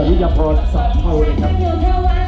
สริยพรสัมเภานะครับ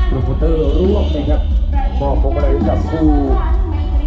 โปรโมเตอร์ร่วมนะครับมอบพวงมาลัยให้กับผู้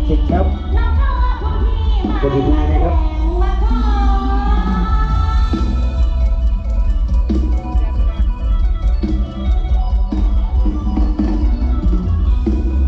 ชิงแชมป์บนเวทีนะครับ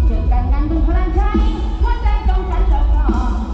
เจอกันงานบุญพลานชัยหัวใจตรงกันแล้วก็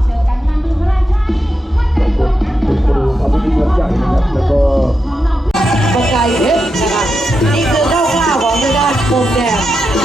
เจอกันงานบุญพลานชัยหัวใจขอบตคุรณงกันคุณครูพระพิธีวัดใหญ่นะครับแล้วก็ กายเพชรนะครับนี่คือข้าวกล้าวของทางด้านมุมแดง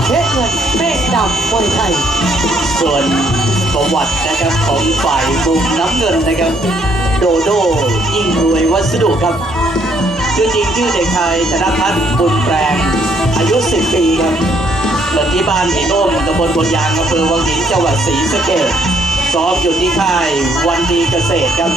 เพชรเงินเมฆดำมวยไทยส่วนประวัตินะครับของฝ่ายมุมน้ำเงินนะครับ โดโดยิ่งรวยวัสดุครับชื่อจริงชื่อเด็กชายธนพัฒน์บุญแปลงอายุ 10 ปีครับเกิดที่บ้านหินอ้มตำบลบนยางอำเภอวังหินจังหวัดศรีสะเกษซ้อมอยู่ที่ค่ายวันดีเกษตรครับ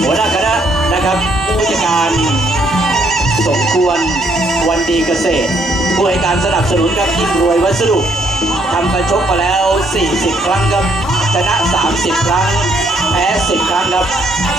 หัวหน้าคณะนะครับผู้จัดการ สมควรวันดีเกษตรผู้ให้การสนับสนุนกับยิ่งรวยวัสดุทำการชกมาแล้ว 40 ครั้งครับชนะ 30 ครั้งแพ้10 ครั้งครับ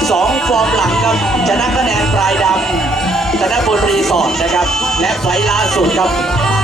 2 ฟอร์มหลังครับชนะคะแนนปลายดำชนะบนรีสอร์ทนะครับ และไฟล์ล่าสุดครับ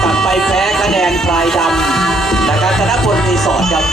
กลับไปแพ้คะแนนปลายดำนะครับชนะบนรีสอร์ทครับ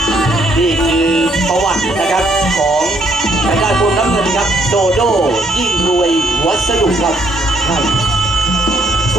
นี่คือประวัตินะครับของทางด้านบุญน้ำเงินครับ โดโดยิ่งรวยวัสดุครับ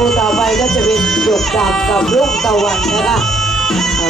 คู่ต่อไปก็จะเป็นหยกดำกับรุ่งตะวันนะคะ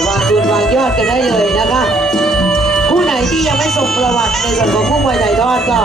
วางจุนวางยอดกันได้เลยนะคะคู่ไหนที่ยังไม่ส่งประวัติในส่วนของผู้มวยไทยทอดก็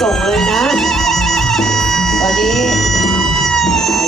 ส่งเลยนะ ตอนนี้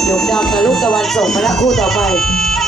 หยกดำกับลูกตะวันส่งมาแล้วคู่ต่อไป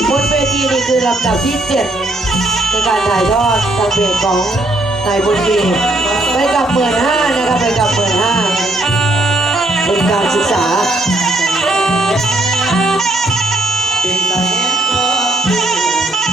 บนเวทีนี่คือลำดับที่7ในการถ่ายทอดทางเพจของนายบุญมีไปกับหมื่นห้านะครับไปกับหมื่นห้าเป็นการศึกษา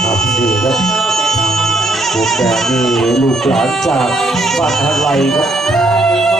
ครับนี่ครับผมแดงนี่ลูกหลานจากบ้านอะไรครับ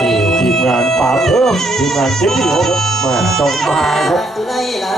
นี่ทีมงานป่าเพิ่มทีมงานเจ๊เหนียวครับมาต้องมาครับ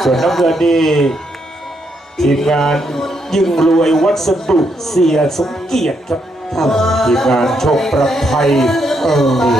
ส่วนน้ำเงินนี่ทีมงานยิ่งรวยวัสดุเสียสมเกียรติครับครับทีมงานโชคประภัยเออนี่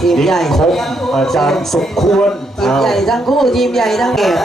ทีมใหญ่นิคมอาจารย์สมควร ทีมใหญ่ทั้งคู่ทีมใหญ่ทั้งเอก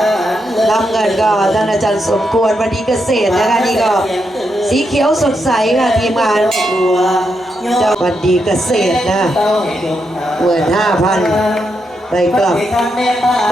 นำเงินก็ท่านอาจารย์สมควรวันดีเกษตรนะคะนี่ก็สีเขียวสดใสค่ะทีมงานเจ้าวันดีเกษตรนะเหมื่นห้าพันไปกลับ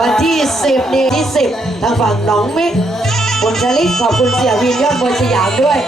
วันที่สิบนี่ที่สิบทางฝั่งหนองม็กบุญชลิกขอบคุณเสียวินยอดบนสยามด้วย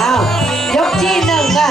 อ้าวยกที่หนึ่งค่ะ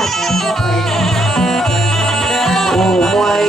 โอ้มวย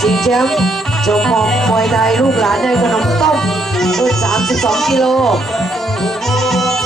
ชิงแชมป์ ชมมองมวยไทยลูกหลานในขนมต้มรุ่น32 กิโล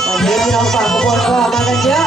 วันนี้พี่น้องฝั่งอุบลก็มากันเยอะ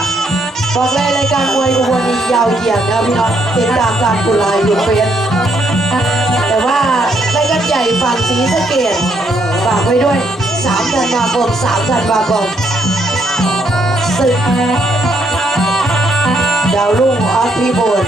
บอกเลยรายการมวยอุบลนี่ยาวเหยียดนะพี่น้องติดตามตามกุลายอยู่เฟซแต่ว่ารายการใหญ่ฝั่งศรีสะเกดฝากไว้ด้วย3ธันวาคม3ธันวาคมศึกดาวรุ่งออสพีโบน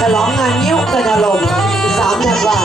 ฉลองงานยิ้วกันถล่มสามธันวา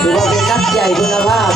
ถือว่าเป็นนัดใหญ่คุณภาพ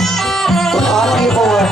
คุณออสพีโบน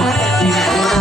มีมา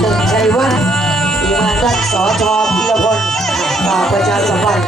หนึ่งชัยวัฒน์มีมาด้านสอทอพีรพลฝากประชาสัมพันธ์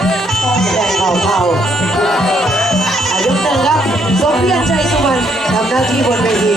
แจ้งข่าวข่าอายุหนึ่งครับสมเพียรใจสุวรรณทำหน้าที่บนเวที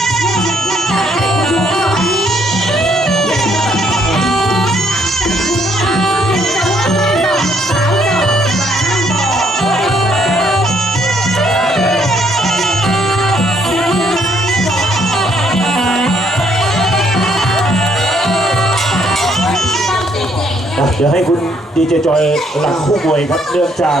เจจอยหลังคู่มวยครับเนื่องจาก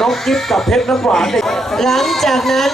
น้องกิฟกับเพชรน้ำหวานหลังจากนั้น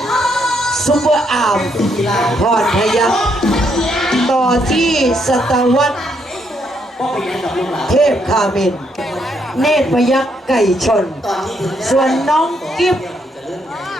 ซุปเปอร์อาร์มพอดพยักต่อที่สตวัตเทพคามินเนตรพยักไก่ชน ส่วนน้องกิฟ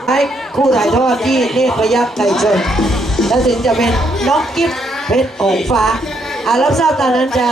ให้คู่ถ่ายทอดที่เนตรพยักไก่ชน แล้วถึงจะเป็นน้องกิฟเพชรองฟ้าอารับทราบตามนั้นจ้า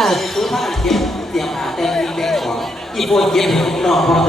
อผ้าเก็บเสียผ้าแต่งออีโฟเก็บนอกของ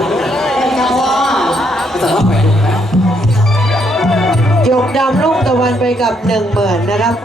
แต่ว่าแต่ว่าไปดูนะยกดำลูกตะวันไปกับหนึ่งหมื่นนะครับ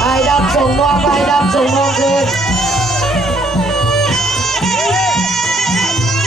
ไอ้ดำส่งนวมไอ้ดำส่งนวมคืน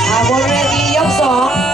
อ่าบนเวทียกสอง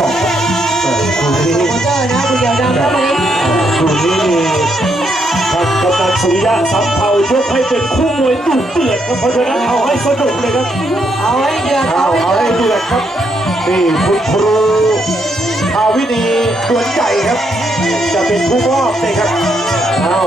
สอบครับเออคู่นี้โปรโมเตอนะคุณเดียวดำครับวันนี้คู่นี้นี่ท่านกำนันสุริยะสำเภายกให้เป็นคู่มวยดุเดือดครับเพราะฉะนั้นเอาให้สนุกเลยครับเอาให้เดือดเอาเอาให้เอาให้ดือดเดือดครับนี่คุณครูอาวินีดวนใจครับ จะเป็นผู้มอบเลยครับเอา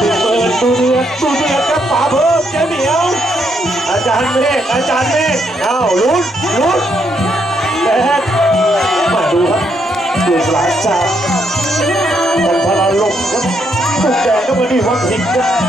ดูเปิดดูเดือดดูเดือดครับป๋าเพิ่มเจ๊เหมียวอาจารย์เมฆอาจารย์เมฆเอาลุ้นลุ้น มาดูครับดูหลายจากกันทราลมครับตุกแดงก็มาดีวังหินครับ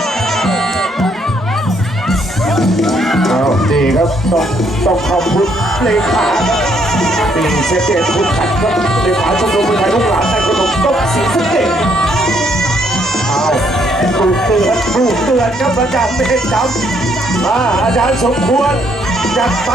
เอาดีครับต้องต้องขอบคุณเลขาครับนี่เสเกตคุณขัดครับเลขาชมรมคนไทยลูกหลานในขนมต้มสีสะเกตเอาดูเตือนดูเตือนครับอาจารย์เมฆจำมาอาจารย์สมควร จัดไป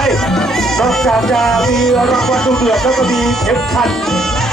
นอกจากจะมีรางวัลดูเดือดแล้วก็มีเข็มขัด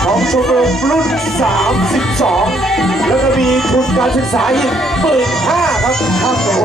ของชมรมรุ่น 32 แล้วก็มีทุนการศึกษาอีกหมื่นห้าครับครับโอ้โห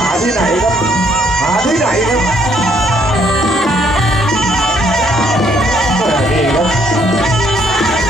หาที่ไหนครับ หาที่ไหนครับแม่นี่ครับ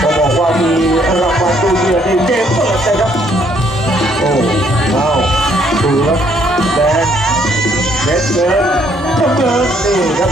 ก็บอกว่ามีรางวัลดูเดือดในเกมเปิดเลยครับ โอ้เอาดูครับแดงเม็ดเงิน น้ำเงินนี่ครับ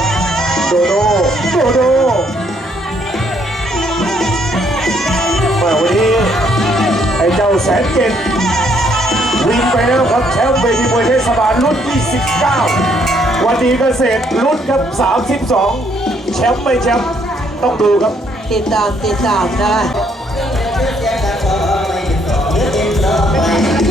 โดโดโดโดมาวันนี้ ไอ้เจ้าแสนเก่งวิ่งไปแล้วครับแชมป์เวทีมวยเทศบาลรุ่น 29 วันนี้เกษตรรุ่นครับ 32 แชมป์ไม่แชมป์ต้องดูครับ ติดตามติดตามได้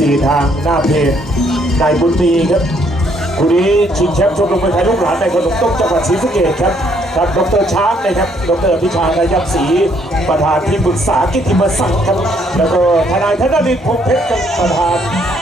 นี่ทางหน้าเพจนายบุญมีครับคู่นี้ชิงแชมป์ชมรมมวยไทยลูกหลานในขนมต้มจังหวัดศรีสะเกษครับครับดรช้างนะครับดรพิชานายับศรีประธานที่ปรึกษากิติมศักดิ์ครับแล้วก็ทนายธนฤทธิ์พงษ์เพชรครับประธาน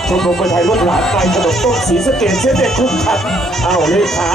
ชมรมมวยไทยลูกหลานในขนมต้มศรีสะเกษเช่นเด็กคุ้มขัดอ้าวเลขา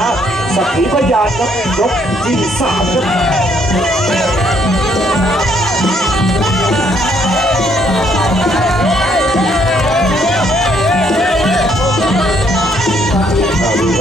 สักขีพยานครับยกที่สามครับ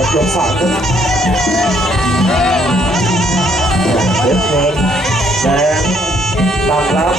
เอาดูครับยกสามครับเด็ดเงินแดงตั้งรับ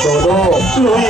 โดโดลุย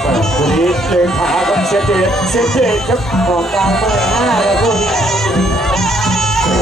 แม่คนนี้เลขาครับเซเดตเซเดตครับของกลางเมื่อห้าเลยพวกนี้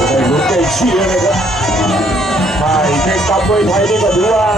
ได้ลุ้นได้เชียร์เลยครับไทยในกับมวยไทยนี่ก็ถือว่า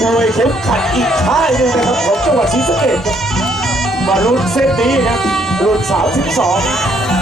มวยเข้มขัดอีกค่ายหนึงนะครับของจังหวัดศรีสะเกษครับมาลุ้นเซตนี้ครับรุ่น32นี่แหละครับ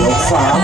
ยกสาม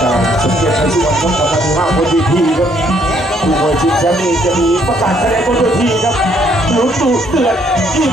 จากสมเด็จพระสุวรรณครับประธานห้าบนเวทีครับผู้มวยชิงแชมป์นี่จะมีประกาศคะแนนบนเวทีครับลุ้นดูเดือดอีก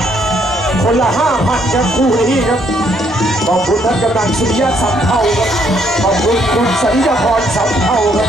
คนละห้าพันครับคู่นี้ครับขอบคุณท่านกำนันสุริยะสำเภาครับขอบคุณคุณสัญญาพรสำเภาครับ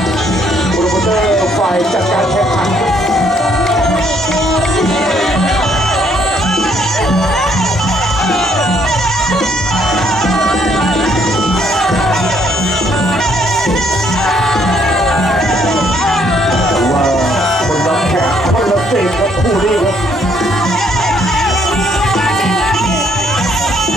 โปรโมเตอร์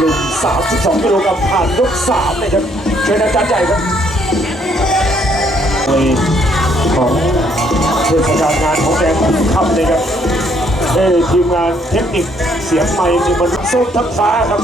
รุ่น32กิโลกรัมผ่านยก3เลยครับเชิญอาจารย์ใหญ่ครับมวยของเทศกาลงานของแดงคำเลยครับเอ้ยทีมงานเทคนิคเสียงไมค์นี่มันส้มทับฟ้าครับ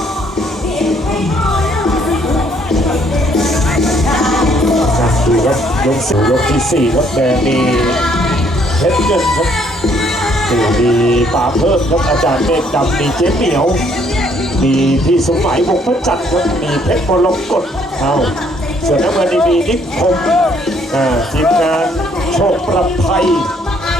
ครับดูครับยกสี่ยกที่สี่ครับแดงมีเพชรเงินครับนี่มีป่าเพิ่มครับอาจารย์เมฆดำมีเจ๊เหมียว มีพี่สมหมายวงพระจันทร์ครับมีเพชรมรกตเอาส่วนน้ำเงินนี่มีนิคมอาทีมงานโชคประภัย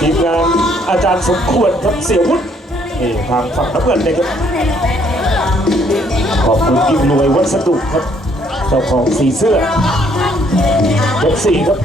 ทีมงานอาจารย์สมควรครับเสียวุฒินี่ทางฝั่งน้ำเงินเลยครับขอบคุณยิ่งรวยวัสดุครับเจ้าของสีเสื้อยกสี่ครับ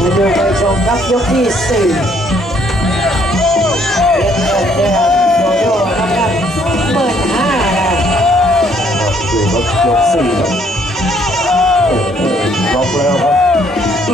มาดูไปชมครับยกที่สี่ นเดียครับโดโดนะครับหมื่นห้านะดูครับยกสี่ครับโอ้โหล็อกแล้วครับ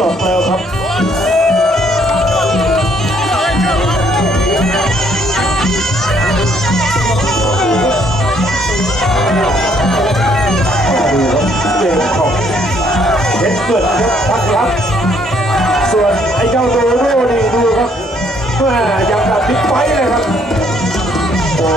ล็อกแล้วครับดูครับเกมของเพชรเกิดครับพักรับ ม่ยังกับบิ๊กไฟเลยครับ โอ้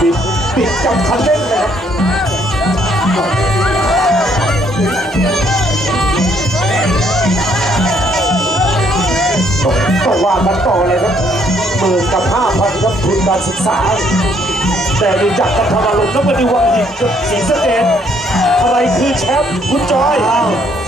ปิดปิดจับคันเร่งเลยครับต้องว่ากันต่อเลยครับหมื่นกับห้าพันครับทุนการศึกษา แต่ดูจากกันทำอารมณ์แล้วมาดูวังหินกับสีสเกดอะไรคือแชมป์คุณจอย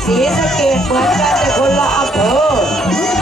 สีสเกตเหมือนกันแต่คนละอำเภอ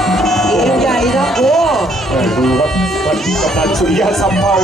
ใหญ่นะโออดูครับวันกำนันสุริยะสัมเภา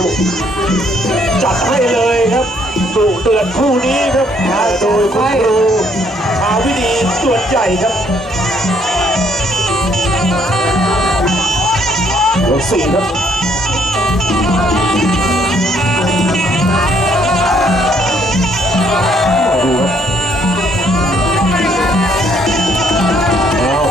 จัดให้เลยครับดุเดือดคู่นี้ครับโดยคุณครูอาวิดีส่วนใหญ่ครับยกสี่ครับ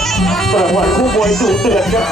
าพันครับรางวัลคู่มวยดุเดือดครับ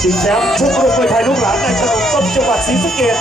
ชิงแชมป์ชุดรุ่นมวยไทยลูกหลานในขนมต้มจังหวัดศรีสะเกษ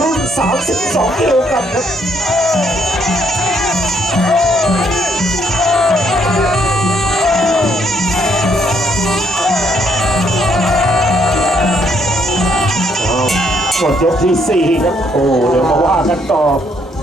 รุ่น 32กิโลกรัมครับหมดยกที่4ครับ โอ้ เดี๋ยวมาว่ากันต่อ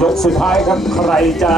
ยกสุดท้ายครับ ใครจะ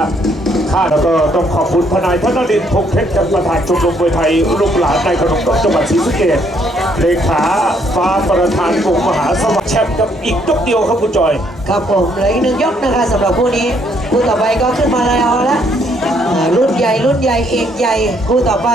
ฆ่าแล้วก็ต้องขอบคุณทนายธนดินพงเพชรครับประธานชมรมมวยไทยลูกหลานในขนมต้มจังหวัดศรีสะเกษเลขาฟ้าประธานกลุ่มมหาสวัสดิ์แชมป์ครับอีกยกเดียวครับคุณจอย ครับผมเหลืออีกหนึ่งยกนะคะสำหรับคู่นี้คู่ต่อไปก็ขึ้นมาแล้วละรุ่นใหญ่รุ่นใหญ่เอกใหญ่คู่ต่อไป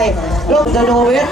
ลูกธโนเวท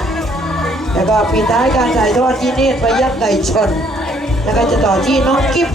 แล้วก็ปิดท้ายการถ่ายทอดที่เนตรพยักษ์ไก่ชน แล้วก็จะต่อที่น้องกิฟ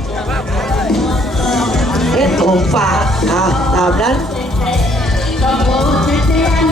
เพชรหงฟ้าอ่าตามนั้น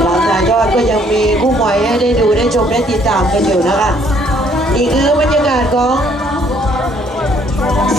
หลังถ่ายอดก็ยังมีคู่มวยให้ได้ดูได้ชมได้ติดตามกันอยู่นะคะนี่คือบรรยากาศของ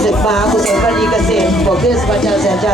ศึกมหากุศลปณีเกษตรบวกเทศบาลจาแสนใจ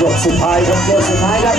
ยกสุดท้ายครับยกสุดท้ายครับ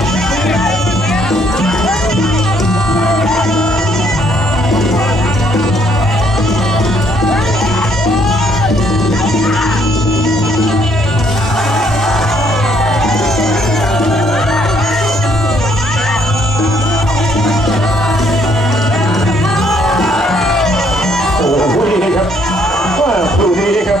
ว่าคู่นี้ครับ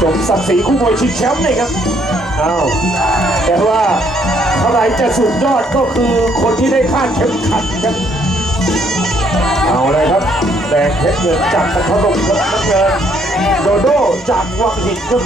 สมศักดิ์ศรีคู่มวยชิงแชมป์เลยครับอ้าวแต่ว่าใครจะสุดยอดก็คือคนที่ได้คาดเข็มขัดครับเอาเลยครับแดงเพชรเงินจากตะขรมครับน้ำเงินโดโดจากวังหินครับ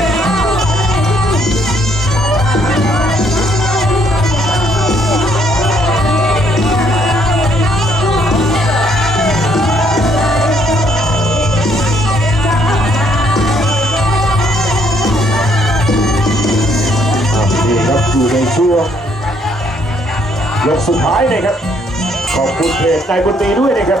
ายบุญตรีด้วยนะครับ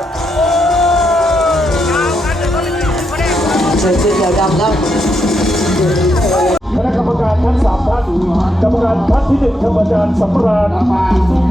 เชิญขึ้นเดี๋ยวดำครับคณะกรรมการทั้งสามท่านกรรมการท่านที่หนึ่งกรรมการสำราญ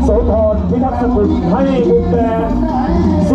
โสธรพิทักษ์สกุลให้มุมแดง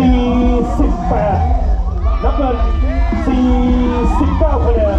48น้ำเงิน49คะแนน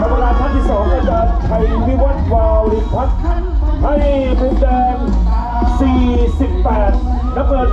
กรรมการท่านที่สองอาจารย์ชัยวิวัฒน์วาวลินพัฒน์ให้มุมแดง 48น้ำเงิน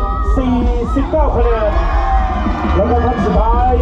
49 คะแนน แล้วก็ท่านสุดท้าย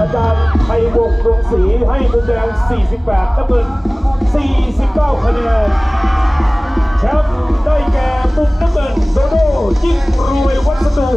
อาจารย์ไทยวงศ์ดวงศรีให้มุมแดง 48น้ำเงิน 49 คะแนนแชมป์ได้แก่มุมน้ำเงินโดโดยิ่งรวยวัสดุ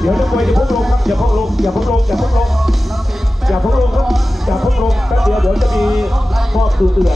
เดี๋ยวจะไปเดี๋ยวพกลงครับอย่าพิ่งลงอย่าพิ่งลงอย่าพิ่งลงอย่าพิ่งลงครับอย่าพิ่งลงแป๊บเดียวเดี๋ยวจะมีมอบดูเดือด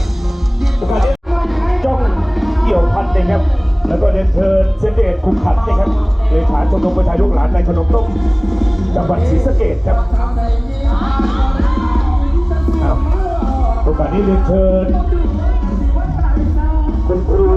ลูกหลานในขนมต้มจังหวัดศรีสะเกดครับครับโอกาสนี้เรียนเชิญ คุณครู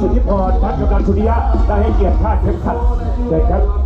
สุทธิพรพัฒน์กำลังสุริยะได้ให้เกียรติคาเข็มขัดเชิญครับ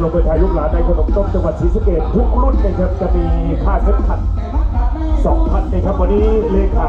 ครับชมรมมวยไทยลูกหลานในขนมต้มจังหวัดศรีสะเกษทุกรุ่นนะครับจะมีค่าเข็มขัด2,000นะครับวันนี้เลขา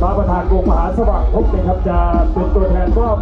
ตาประธานวงมหาสว่างพบนะครับจะเป็นตัวแทนมอบ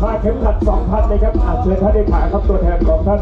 ค่าเข็มขัด2,000นะครับอาเชิญท่านเลขาครับตัวแทนของท่าน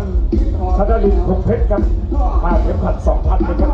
ธนลินพงเพชรครับค่าเข็มขัด2,000นะครับ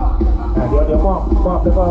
เดี๋ยวเดี๋ยวมอบมอบแล้วก็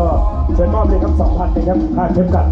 เชิญมอบเลยครับ2,000นะครับค่าเข็มขัด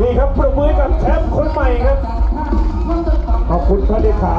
นี่ครับประมือกับแชมป์คนใหม่ครับขอบคุณท่านเลขา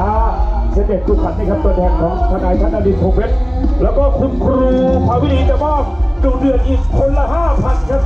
เสด็จทุกขันนะครับตัวแทนของทนายท่านอดินพงเพชรแล้วก็คุณครูภาวินีจะมอบดูเดือดอีกคนละห้าพันครับ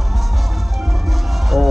โอ้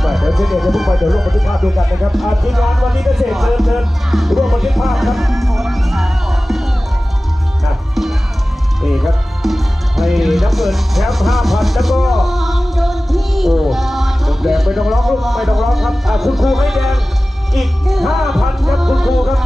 แหม่เดี๋ยวเสด็จจะพุ่งไปเดี๋ยวร่วมบันทึกภาพด้วยกันนะครับอาทีมงานวันนี้เกษตรเชิญเชิญร่วมบันทึกภาพครับนะนี่ครับให้น้ำเงินแชมป์ห้าพันแล้วก็โอ้มุมแดงไม่ต้องร้องลูกไม่ต้องร้องครับอาคุณครูให้แดงอีก 5,000 ครับ คุณครูครับ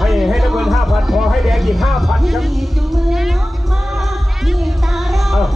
ให้ให้น้ำเงิน5,000พอให้แดงอีก5,000ครับอ้าว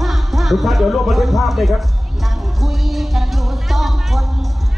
ทุกท่านเดี๋ยวร่วมบันทึกภาพเลยครับนั่งคุยกันอยู่สองคน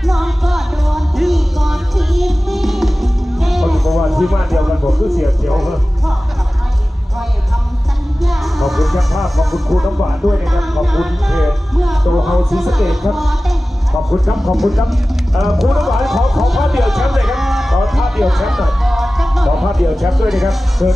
น้องก็โดนพี่กอดทีนี้คนบอกว่าที่บ้านเดียวกันผมคือเสียเขียวครับพ่อกับไอ้คอยคำสัญญาขอบคุณช่างภาพขอบคุณครูน้ำหวานด้วยนะครับ ขอบคุณเพจโตเฮาศรีสะเกดครับ ขอบคุณครับ ขอบคุณครับเอ่อครูน้ำหวานขอขอภาพเดียวแชมป์เลยครับ ขอภาพเดียวแชมป์หน่อยขอภาพเดียวแชมป์ด้วยนะครับเชิญ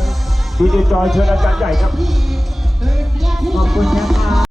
ดีเจจอยเชิญอาจารย์ใหญ่ครับ ขอบคุณนะคะ